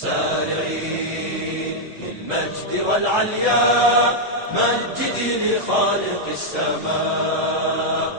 سارعين للمجد والعليا مجدي لخالق السماء.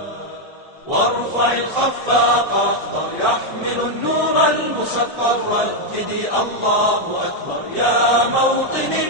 وارفع الخفاق أخضر يحمل النور المسطر رددي الله أكبر. يا موطني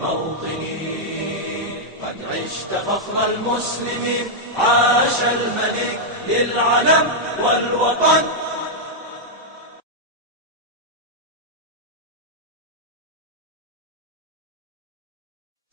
موطني قد عشت فخر المسلمين. عاش الملك للعلم والوطن.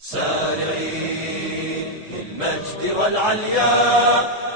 سارعين للمجد والعليا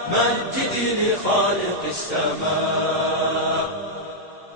مجدي لخالق السماء.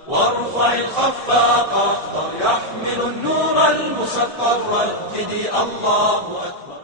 وارفع الخفاق اخضر يحمل النور المسطر رددي الله أكبر.